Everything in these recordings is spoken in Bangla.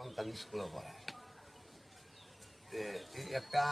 সন্তান স্কুলে পড়ায় একটা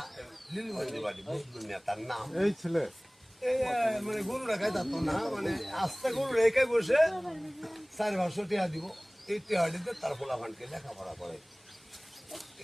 লীলগঞ্জে বাড়ি বুঝলুন না তার নাম। এই ছেলে। মানে গরু রাখাই থাকতো না মানে আস্তে গরু রেখে বসে চার পাঁচশো টিয়া দিব। এই টিয়াটিতে তার ফোলাফানকে লেখাপড়া করে।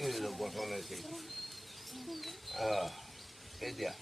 এই হলো গঠন হয়েছে। এই দিয়া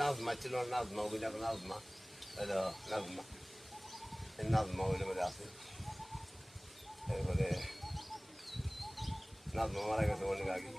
নাজমা ছিল নাজমা অভিনয় নাজমা। নাজমা। নাজমা অভিনয় আছে। এরপরে নাজমা মারা গেছে অনেক আগে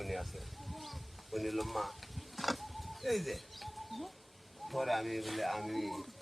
উনি আছে উনি হলো মা এই যে পরে আমি বলে আমি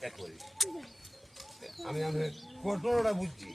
এক করি আমি আমি ঘটনাটা বুঝছি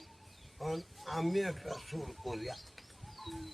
কারণ আমি একটা সুর করিয়া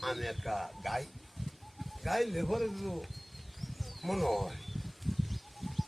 আমি একটা গাই গাই লেখরে তো মনে হয়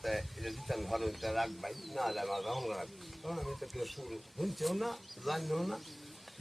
তা এটা দিতাম ঘরে দিতে রাখবাই না হলে আমার গ্রহণ রাখব কারণ আমি তো কেউ সুর শুনছেও না জানছেও না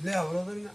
লেখাপড়া জানি না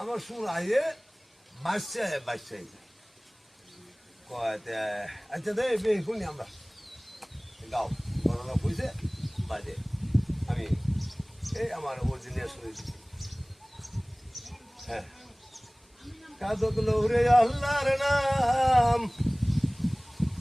আমার সুর আইয়ে বাচ্চা বাচ্চাই কয় তে, আচ্ছা দে বে শুনি আমরা। গাও করোনা বুঝছে বাজে। আমি এই আমার অরিজিনাল শুনে হ্যাঁ। কাদক লৌরে আল্লাহর নাম।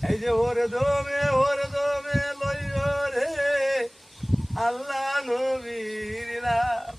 এই যে ওরে দমে ওরে দমে লইল রে আল্লাহ নবীর নাম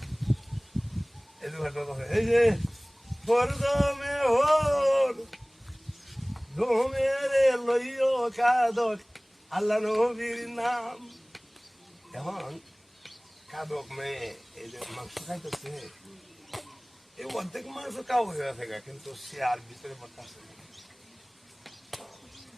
এই যে ঘটনা কথা, এই যে ওর দমে ওর দমে রে লইও কাদক আল্লাহ নবীর নাম। এখন কাদক মেয়ে এই যে মাংস খাইতেছে। এই অর্ধেক মাংস কাউ হয়ে গা, কিন্তু সে আর ভিতরে পড়তেছে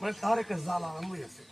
মানে তার একটা জাল আরম্ভ হয়েছে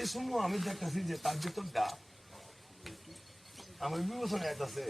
এই সময় আমি দেখতেছি যে তার ভিতরটা আমার বিবেচনা আইতাছে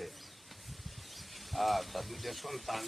আর তার দুইটা সন্তান,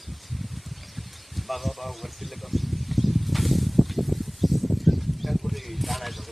বাবা বাবা করছিল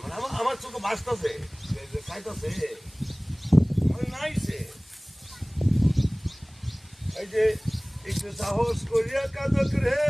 মানে আমার চোখে বাঁচতেছে খাইতেছে এই যে সাহস করিয়া কাদক রে।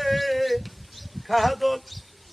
খাদক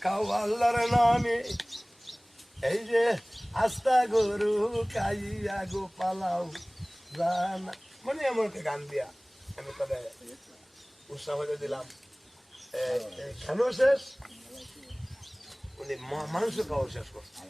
খাও নামে। এই যে আস্তা গরু খাইয়া গো পালাও জানা মানে এমন একটা গান দিয়া। আমি তবে উৎসাহ দিলাম। কেন শেষ? উনি মাংস খাওয়া শেষ করছে।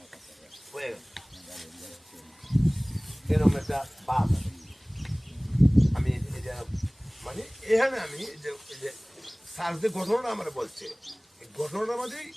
এরকম একটা বাপ আমি মানে এখানে আমি যে স্যার যে ঘটনাটা আমার বলছে, এই ঘটনাটার মধ্যেই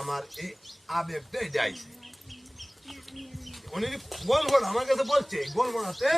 আমার এই আবেগটা এটা আইছে। উনি যে গল্পটা আমার কাছে বলছে গল্পটাতে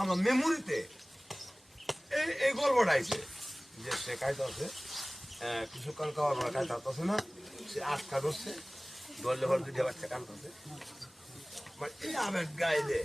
আমার মেমোরিতে এই এই যে সে খাইতে আছে কিছুক্ষণ খাওয়ার পরে হতেছে না, সে আটকা ধরছে ধরলে পরে দুটো বাচ্চা কানতেছে মানে এই আবেগ গাইলে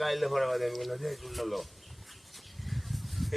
গাইলে পরে বাদে আমি বললাম, যে তুললো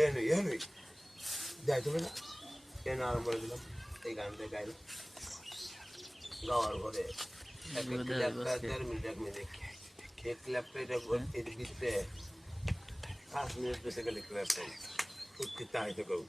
এ নই, এ যাই তুমি না। এ না আরম্ভ দিলাম, এই গানটা গাইলাম গাওয়ার ঘরে এক এক ক্লাবটা দেড় মিনিট, এক মিনিট, এক ক্লাবটা এটা এর ভিতরে পাঁচ মিনিট বেঁচে গেলে ক্লাবটা উঠতে চাইতে কেউ।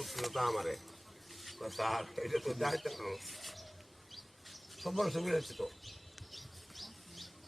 উঠতে তো আমারে। আর এটা তো যাইতে কেন সব মানুষ মিলেছে তো।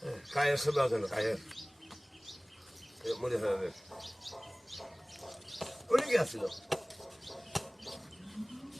হ্যাঁ, কায়ের সব আছে না কায়ের। মনে হবে কি আসছিল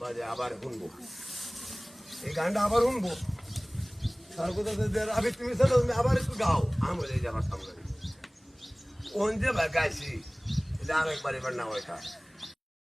বাজে আবার শুনব। এই গানটা আবার শুনব। তার কথা যে তুমি আবার একটু গাও। আমি বলে যাবার সামনে। কোন যে বা গাইছি এটা একবার এবার না ওইটা